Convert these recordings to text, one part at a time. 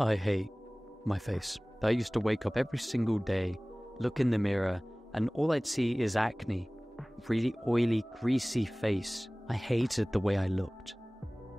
I hate my face. I used to wake up every single day, look in the mirror, and all I'd see is acne. Really oily, greasy face. I hated the way I looked.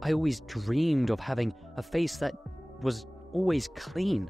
I always dreamed of having a face that was always clean,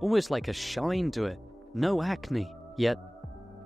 almost like a shine to it, no acne. Yet,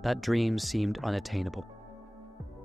that dream seemed unattainable.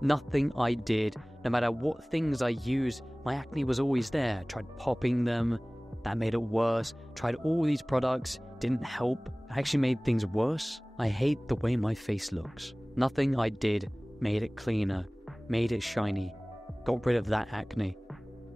Nothing I did, no matter what things I used, my acne was always there. I tried popping them, that made it worse. Tried all these products, didn't help. It actually made things worse. I hate the way my face looks. Nothing I did made it cleaner, made it shiny, got rid of that acne.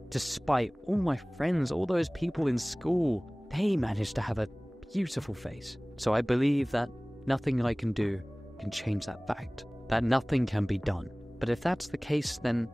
Despite all my friends, all those people in school, they managed to have a beautiful face. So I believe that nothing I can do can change that fact, that nothing can be done. But if that's the case, then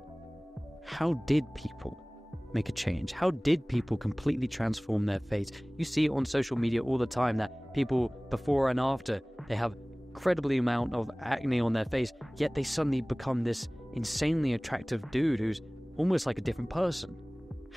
how did people make a change? How did people completely transform their face? You see on social media all the time that people before and after they have incredibly amount of acne on their face, yet they suddenly become this insanely attractive dude who's almost like a different person.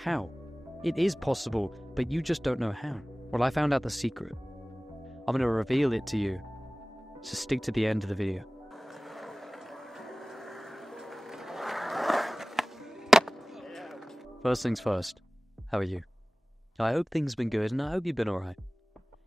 How? It is possible, but you just don't know how. Well, I found out the secret. I'm going to reveal it to you. So stick to the end of the video. First things first, how are you? I hope things have been good and I hope you've been alright.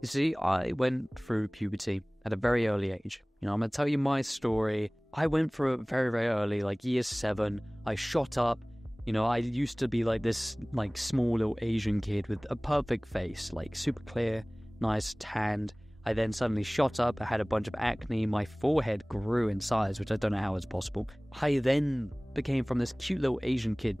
You see, I went through puberty at a very early age. You know, I'm to tell you my story. I went through it very, very early, like year seven. I shot up. You know, I used to be like this, like small little Asian kid with a perfect face, like super clear, nice, tanned. I then suddenly shot up. I had a bunch of acne. My forehead grew in size, which I don't know how it's possible. I then became from this cute little Asian kid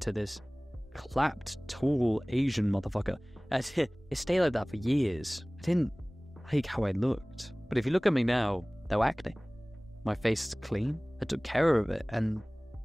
to this clapped, tall Asian motherfucker. I stayed like that for years. I didn't like how I looked. But if you look at me now, no acne. My face is clean. I took care of it, and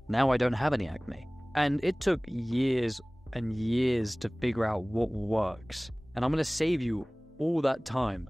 now I don't have any acne. And it took years and years to figure out what works. And I'm going to save you all that time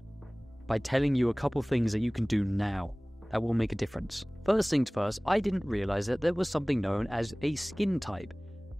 by telling you a couple things that you can do now that will make a difference. First things first, I didn't realize that there was something known as a skin type.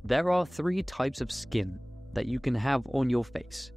There are three types of skin that you can have on your face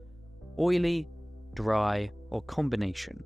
oily, dry, or combination.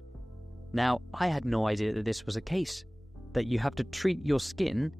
Now, I had no idea that this was a case, that you have to treat your skin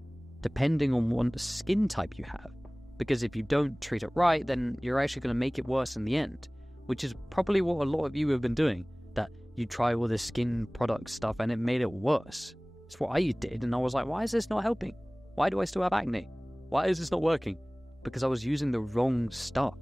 depending on what skin type you have. Because if you don't treat it right, then you're actually going to make it worse in the end, which is probably what a lot of you have been doing. That you try all this skin product stuff and it made it worse. It's what I did, and I was like, why is this not helping? Why do I still have acne? Why is this not working? Because I was using the wrong stuff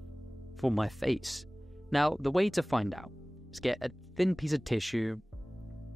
for my face. Now, the way to find out is get a thin piece of tissue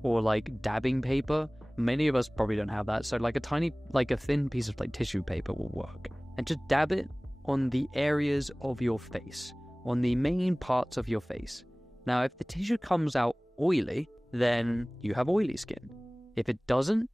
or like dabbing paper. Many of us probably don't have that, so like a tiny, like a thin piece of like tissue paper will work. And just dab it on the areas of your face, on the main parts of your face. Now, if the tissue comes out oily, then you have oily skin. If it doesn't,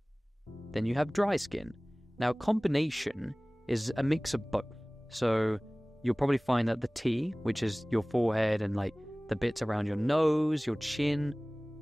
then you have dry skin. Now, combination is a mix of both. So you'll probably find that the T, which is your forehead and like the bits around your nose, your chin,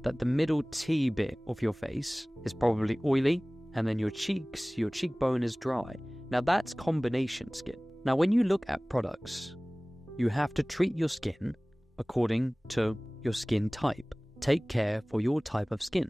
that the middle T bit of your face is probably oily, and then your cheeks, your cheekbone is dry. Now that's combination skin. Now, when you look at products, you have to treat your skin according to your skin type. Take care for your type of skin.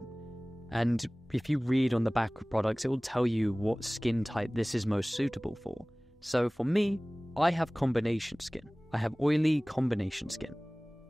And if you read on the back of products, it will tell you what skin type this is most suitable for. So for me, I have combination skin. I have oily combination skin.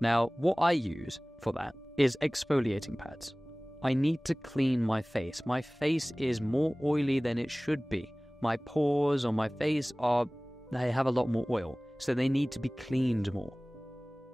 Now, what I use for that is exfoliating pads. I need to clean my face. My face is more oily than it should be. My pores on my face are, they have a lot more oil, so they need to be cleaned more.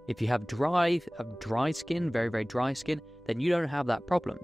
If you have dry, have dry skin, very, very dry skin, then you don't have that problem.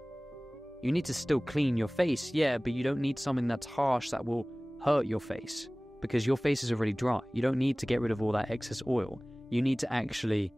You need to still clean your face, yeah, but you don't need something that's harsh that will hurt your face because your face is already dry. You don't need to get rid of all that excess oil. You need to actually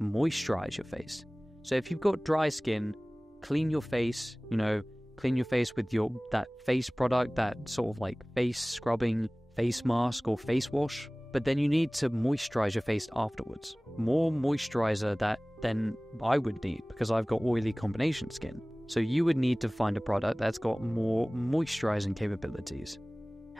moisturize your face. So if you've got dry skin, clean your face, you know, clean your face with your that face product, that sort of like face scrubbing face mask or face wash. But then you need to moisturize your face afterwards. More moisturizer that than I would need because I've got oily combination skin. So you would need to find a product that's got more moisturizing capabilities.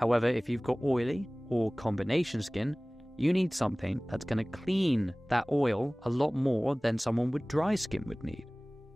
However, if you've got oily or combination skin, you need something that's going to clean that oil a lot more than someone with dry skin would need.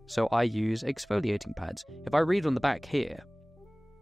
So I use exfoliating pads. If I read on the back here,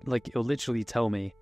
like it'll literally tell me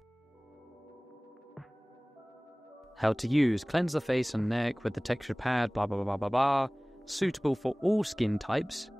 how to use cleanse the face and neck with the textured pad, blah blah blah blah blah blah. Suitable for all skin types,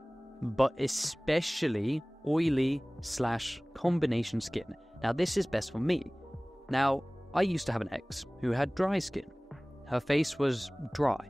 but especially oily slash combination skin. Now this is best for me. Now I used to have an ex who had dry skin. Her face was dry.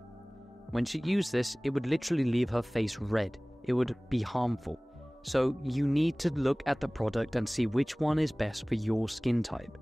When she used this, it would literally leave her face red. It would be harmful. So you need to look at the product and see which one is best for your skin type.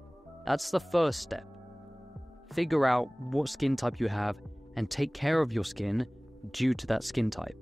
That's the first step. Figure out what skin type you have and take care of your skin due to that skin type.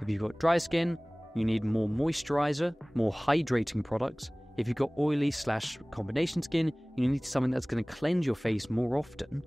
If you've got dry skin, you need more moisturizer, more hydrating products. If you've got oily slash combination skin, you need something that's going to cleanse your face more often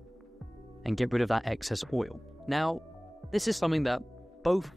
and get rid of that excess oil. Now, this is something that both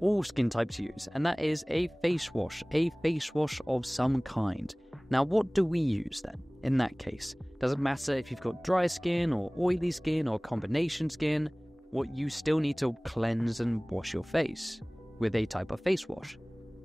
all skin types use, and that is a face wash, a face wash of some kind. Now, what do we use then in that case? Doesn't matter if you've got dry skin or oily skin or combination skin, what you still need to cleanse and wash your face with a type of face wash.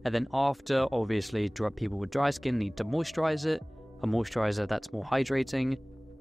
And then after, obviously, people with dry skin need to moisturize it, a moisturizer that's more hydrating,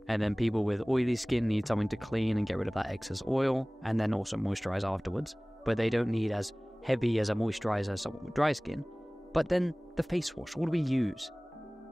and then people with oily skin need something to clean and get rid of that excess oil, and then also moisturize afterwards. But they don't need as heavy as a moisturizer as someone with dry skin. But then the face wash, what do we use?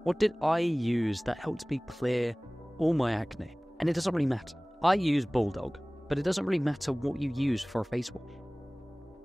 What did I use that helped me clear all my acne? And it doesn't really matter. I use Bulldog, but it doesn't really matter what you use for a face wash.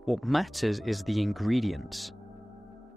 What matters is the ingredients.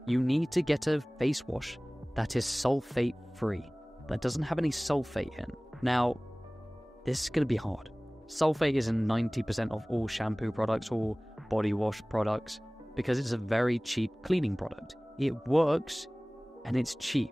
You need to get a face wash that is sulfate free, that doesn't have any sulfate in. Now, this is going to be hard. Sulfate is in 90% of all shampoo products or body wash products because it's a very cheap cleaning product. It works and it's cheap.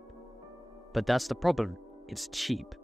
But that's the problem it's cheap.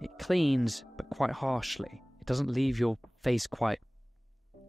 It cleans, but quite harshly. It doesn't leave your face quite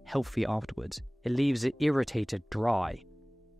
healthy afterwards. It leaves it irritated, dry.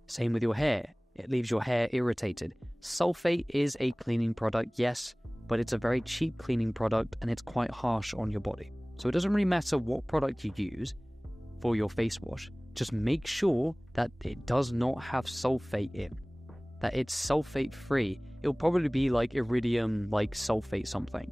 Same with your hair. It leaves your hair irritated. Sulfate is a cleaning product, yes, but it's a very cheap cleaning product and it's quite harsh on your body. So it doesn't really matter what product you use for your face wash, just make sure that it does not have sulfate in, that it's sulfate free. It'll probably be like iridium, like sulfate something.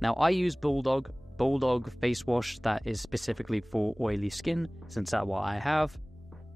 Now, I use Bulldog, Bulldog face wash that is specifically for oily skin, since that's what I have.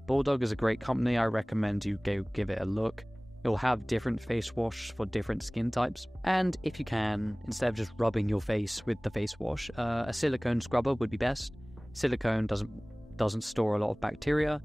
Bulldog is a great company. I recommend you go give it a look. It'll have different face wash for different skin types. And if you can, instead of just rubbing your face with the face wash, uh, a silicone scrubber would be best. Silicone doesn't doesn't store a lot of bacteria,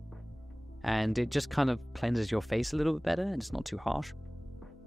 and it just kind of cleanses your face a little bit better, and it's not too harsh.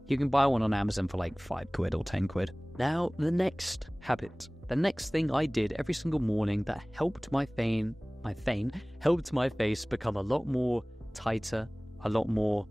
You can buy one on Amazon for like five quid or ten quid. Now, the next habit, the next thing I did every single morning that helped my fame, my fame, helped my face become a lot more tighter, a lot more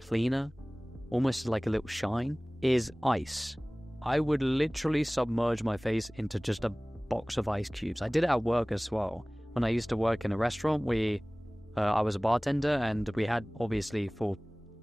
cleaner, almost like a little shine, is ice. I would literally submerge my face into just a box of ice cubes. I did it at work as well. When I used to work in a restaurant, we uh, I was a bartender and we had obviously for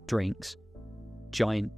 drinks giant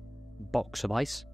box of ice.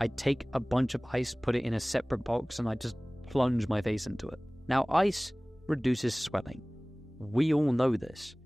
I'd take a bunch of ice, put it in a separate box, and I just plunge my face into it. Now, ice reduces swelling. We all know this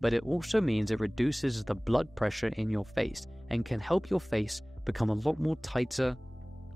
but it also means it reduces the blood pressure in your face and can help your face become a lot more tighter,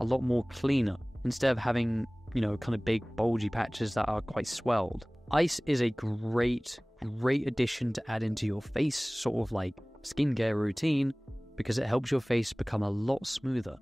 a lot more cleaner, instead of having, you know, kind of big bulgy patches that are quite swelled. Ice is a great, great addition to add into your face, sort of like skincare routine, because it helps your face become a lot smoother.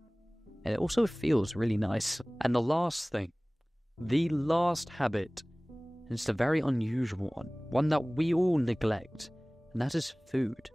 And it also feels really nice. And the last thing, the last habit and it's a very unusual one, one that we all neglect, and that is food.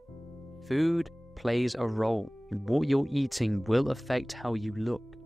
Food plays a role in what you're eating will affect how you look.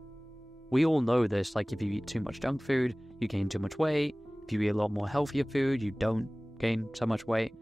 We all know this, like if you eat too much junk food, you gain too much weight. If you eat a lot more healthier food, you don't gain so much weight.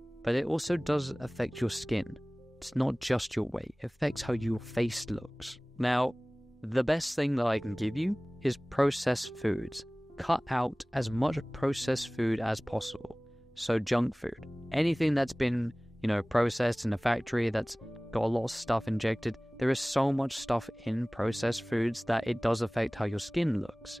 But it also does affect your skin. It's not just your weight, it affects how your face looks. Now, the best thing that I can give you is processed foods cut out as much processed food as possible. So, junk food, anything that's been, you know, processed in a factory that's got a lot of stuff injected, there is so much stuff in processed foods that it does affect how your skin looks.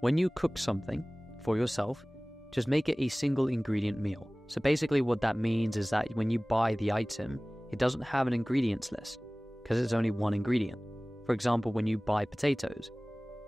When you cook something, for yourself, just make it a single ingredient meal. So basically, what that means is that when you buy the item, it doesn't have an ingredients list because it's only one ingredient. For example, when you buy potatoes,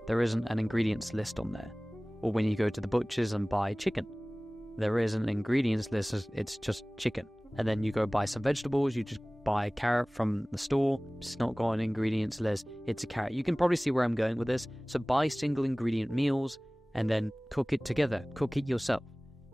there isn't an ingredients list on there. Or when you go to the butcher's and buy chicken, there is an ingredients list, it's just chicken. And then you go buy some vegetables, you just buy a carrot from the store, it's not got an ingredients list, it's a carrot. You can probably see where I'm going with this. So buy single ingredient meals and then cook it together, cook it yourself.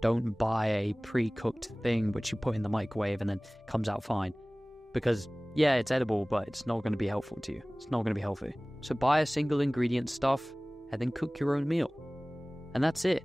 Don't buy a pre cooked thing which you put in the microwave and then comes out fine. Because yeah, it's edible, but it's not going to be helpful to you. It's not going to be healthy. So buy a single ingredient stuff and then cook your own meal. And that's it.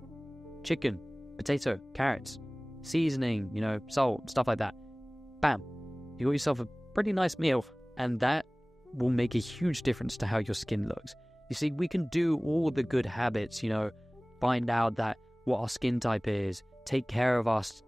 Chicken, potato, carrots, seasoning, you know, salt, stuff like that. Bam. You got yourself a pretty nice meal. And that will make a huge difference to how your skin looks. You see, we can do all the good habits, you know, find out that what our skin type is, take care of us,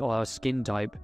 our skin type,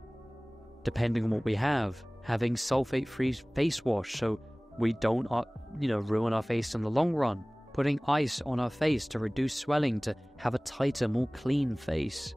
depending on what we have, having sulfate free face wash so we don't, uh, you know, ruin our face in the long run. Putting ice on our face to reduce swelling to have a tighter, more clean face.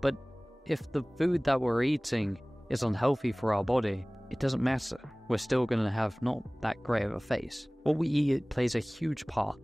But if the food that we're eating is unhealthy for our body, it doesn't matter. We're still going to have not that great of a face. What we eat plays a huge part.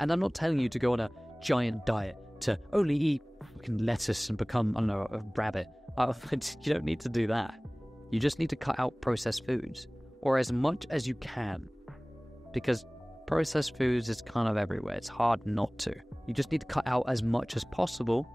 And I'm not telling you to go on a giant diet to only eat fucking lettuce and become, I don't know, a rabbit. Uh, you don't need to do that. You just need to cut out processed foods, or as much as you can, because processed foods is kind of everywhere. It's hard not to. You just need to cut out as much as possible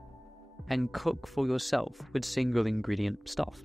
and cook for yourself with single ingredient stuff.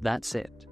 That's it.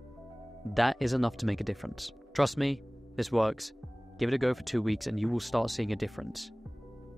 That is enough to make a difference. Trust me, this works. Give it a go for two weeks and you will start seeing a difference.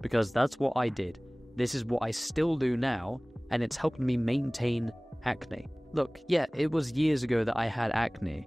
Because that's what I did. This is what I still do now, and it's helped me maintain acne. Look, yeah, it was years ago that I had acne,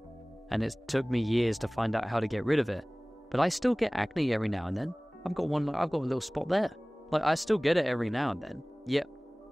and it took me years to find out how to get rid of it. But I still get acne every now and then. I've got one, I've got a little spot there. Like, I still get it every now and then. Yet,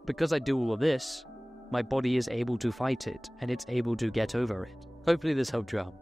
because I do all of this, my body is able to fight it, and it's able to get over it. Hopefully, this helped you out.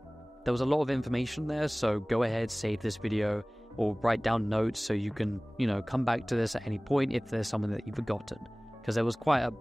There was a lot of information there, so go ahead, save this video, or write down notes so you can, you know, come back to this at any point if there's something that you've forgotten. Because there was quite a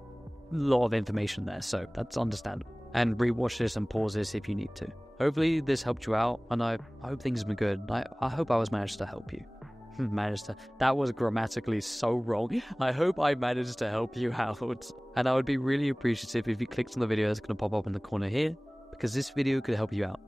lot of information there, so that's understandable. And rewatch this and pause this if you need to. Hopefully, this helped you out, and I, hope things have been good. I, I hope I was managed to help you. managed to. That was grammatically so wrong. I hope I managed to help you out. And I would be really appreciative if you clicked on the video that's going to pop up in the corner here, because this video could help you out.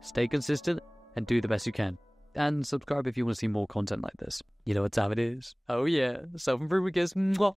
Stay consistent and do the best you can. And subscribe if you want to see more content like this. You know what time it is? Oh yeah, self improvement gifts. Mwah.